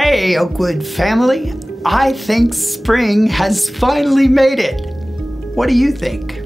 Hey, Oakwood family. I think spring has finally made it. What do you think?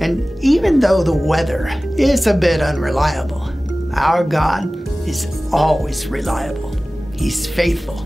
And even though the weather is a bit unreliable, our God is always reliable. He's faithful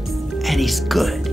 and He's good.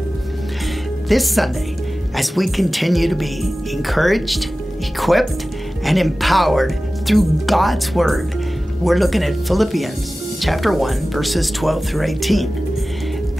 This Sunday, as we continue to be encouraged, equipped, and empowered through God's Word, we're looking at Philippians chapter 1, verses 12 through 18.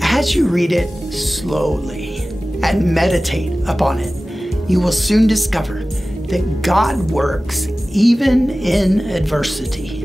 As you read it slowly and meditate upon it, you will soon discover that God works even in adversity.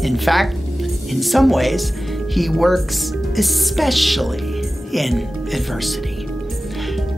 In fact, in some ways, He works especially in adversity.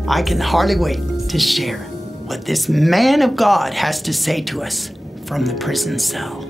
I can hardly wait to share what this man of God has to say to us from the prison cell.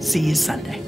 See you Sunday.